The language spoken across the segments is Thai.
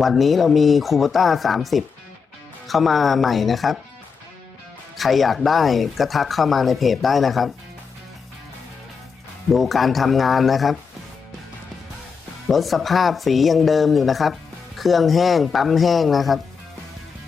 วันนี้เรามีคูโบต้าสามสิบเข้ามาใหม่นะครับ ใครอยากได้ก็ทักเข้ามาในเพจได้นะครับ ดูการทำงานนะครับ รถสภาพสียังเดิมอยู่นะครับ เครื่องแห้งปั๊มแห้งนะครับ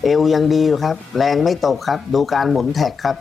เอวยังดีอยู่ครับ แรงไม่ตกครับ ดูการหมุนแท็กครับ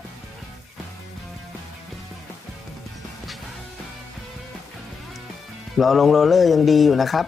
รอลงโรลเลอร์ยังดีอยู่นะครับ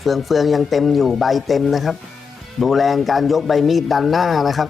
เฟืองเฟืองยังเต็มอยู่ใบเต็มนะครับ ดูแรงการยกใบมีดดันหน้านะครับ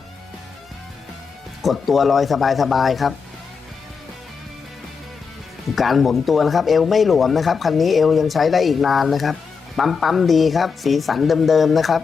กดตัวลอยสบายๆครับ การหมุนตัวนะครับ เอวไม่หลวมนะครับคันนี้เอวยังใช้ได้อีกนานนะครับ ปั๊มปั๊มดีครับ สีสันเดิมๆนะครับ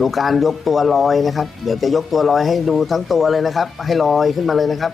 ดูการยกตัวลอยนะครับ เดี๋ยวจะยกตัวลอยให้ดูทั้งตัวเลยนะครับ ให้ลอยขึ้นมาเลยนะครับ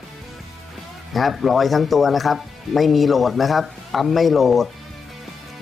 นะครับลอยทั้งตัวนะครับ ไม่มีโหลดนะครับปั๊มไม่โหลด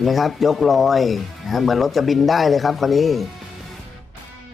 นะครับ ยกลอยนะเหมือนรถจะบินได้เลยครับคนนี้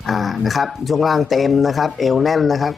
อ่านะครับช่วงล่างเต็มนะครับ เอวแน่นนะครับ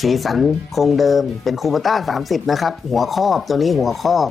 สีสันคงเดิมเป็นคูปต้าสามสิบนะครับ หัวครอบตัวนี้หัวครอบ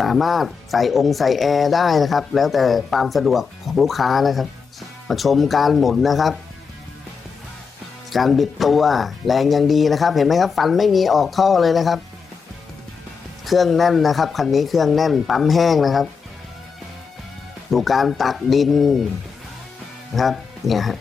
สามารถใส่องค์ใส่แอร์ได้นะครับ แล้วแต่ความสะดวกของลูกค้านะครับมาชมการหมุนนะครับ การบิดตัวแรงยังดีนะครับ เห็นไหมครับ ฟันไม่มีออกท่อเลยนะครับ เครื่องแน่นนะครับคันนี้เครื่องแน่นปั๊มแห้งนะครับ ดูการตักดินนะครับเนี่ยฮะ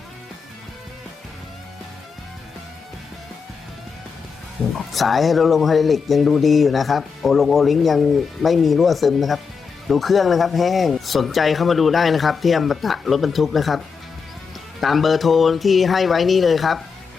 สายไฮโดรลงไฮดรลิกยังดูดีอยู่นะครับ โอลงโอลิงยังไม่มีรั่วซึมนะครับ ดูเครื่องนะครับ แห้งสนใจเข้ามาดูได้นะครับ ที่อมตะรถบรรทุกนะครับ ตามเบอร์โทรที่ให้ไว้นี่เลยครับ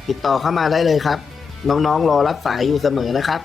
ติดต่อเข้ามาได้เลยครับ น้องๆรอรับสายอยู่เสมอนะครับ